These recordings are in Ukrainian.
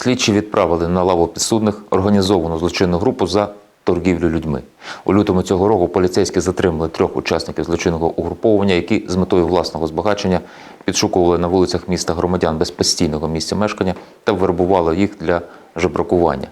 Слідчі відправили на лаву підсудних організовану злочинну групу за торгівлю людьми. У лютому цього року поліцейські затримали трьох учасників злочинного угруповання, які з метою власного збагачення підшукували на вулицях міста громадян без постійного місця мешкання та вербували їх для жебракування.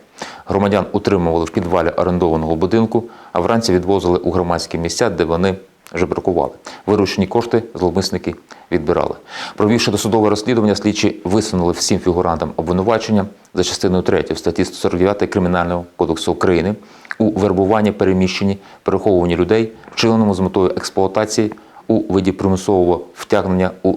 Громадян утримували в підвалі орендованого будинку, а вранці відвозили у громадські місця, де вони жебракували. Виручені кошти зловмисники відбирали. Провівши досудове розслідування, слідчі висунули всім фігурантам обвинувачення за частиною 3 статті 149 Кримінального кодексу України у вербуванні, переміщенні, переховуванні людей, вчиненому з метою експлуатації у виді примусового втягнення у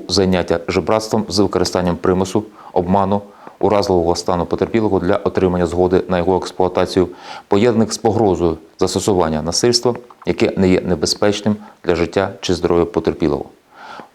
заняття жебратством з використанням примусу, обману, уразливого стану потерпілого для отримання згоди на його експлуатацію, поєднаних з погрозою застосування насильства, яке не є небезпечним для життя чи здоров'я потерпілого,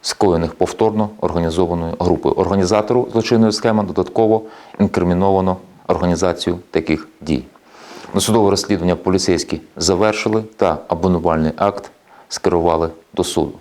скоєних повторно організованою групою. Організатору злочинної схеми додатково інкриміновано організацію таких дій. Досудове розслідування поліцейські завершили та обвинувальний акт скерували до суду.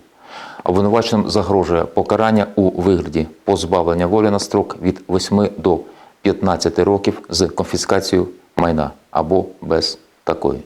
Обвинуваченим загрожує покарання у вигляді позбавлення волі на строк від 8 до 15 років з конфіскацією майна або без такої.